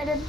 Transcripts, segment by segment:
And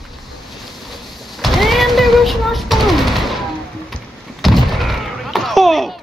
there goes my spawn. Oh!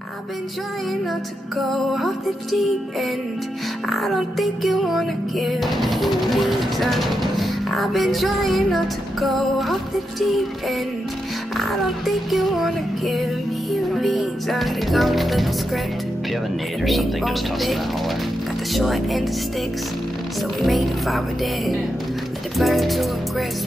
I've been trying not to go off the deep end. I don't think you wanna give me a reason. I've been trying not to go off the deep end. I don't think you wanna give me a reason. Go flip the script. If you have a nade or something, just toss it in the hallway. Got the short end of sticks, so we made it fire dead. It burn to a crisp.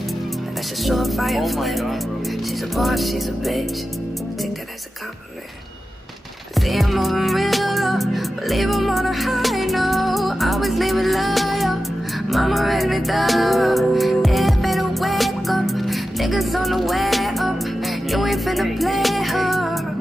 And that's a short fire oh flip. She's a boss, she's a bitch. Take that as a compliment. I say I'm moving real low, but leave 'em on a high note. Always leave it loyal. Mama raised me thorough. Yeah, better wake up. Niggas on the way up. You ain't finna play her.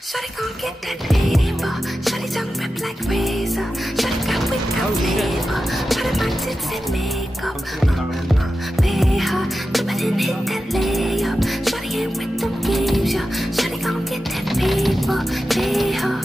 Shawty gon' get that paper. Shawty tongue rip like razor. Shawty got wick got flavor. Part of my tits and makeup. Uh, uh, pay her. Dip it and hit that layup. Shawty ain't with them games, yeah. Shawty gon' get that paper. Pay her.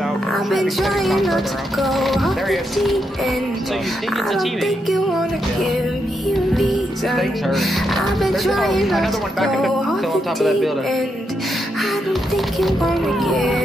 Out. I've been trying not to go off There he the deep end. So you think it's I a don't think you wanna give me a reason. Thanks, her. I've been There's trying another- not another to one back in the- go on off top the of that deep building. end. I don't think you wanna give, give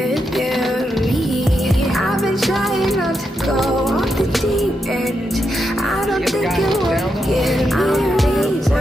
to go off the deep end. I don't Get think you wanna down there. give me.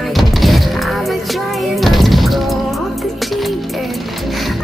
I've been trying not to go off the deep end.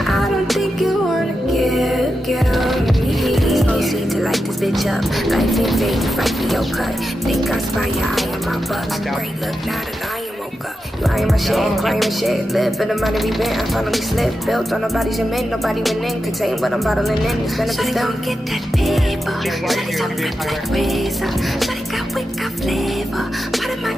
I don't think you wanna give, give me. Proceed to light this bitch up. Life ain't fake, fight for your cut. Think I spy your eye on my bucks. Great look, now that I am woke up. You eyeing my shit, crying my shit. Live for the money we bent. I finally slipped. Built on nobody's cement, nobody went in. Contain what I'm bottling in. It's benefits don't get that paper. Shawty tongue rip like razor. Shawty got wick, got flavor. Part of my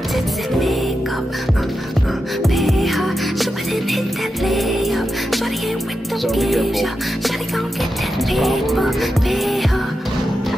tits and makeup. Uh, uh, pay her. Shoot it and hit that layup. Shawty ain't with them games, yeah. Shawty gon' get that paper. Pay her.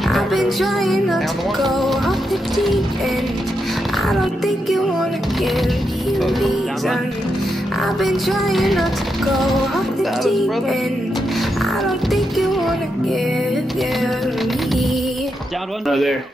I've been trying not to go off the deep end. I don't think you wanna give me a reason. I've been trying not to go off the deep end. I don't think you wanna give, give me. Down one. Right there.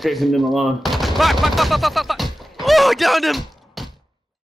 Chasing them along. Fuck, fuck, fuck, fuck, fuck, fuck, fuck. Oh, I downed him!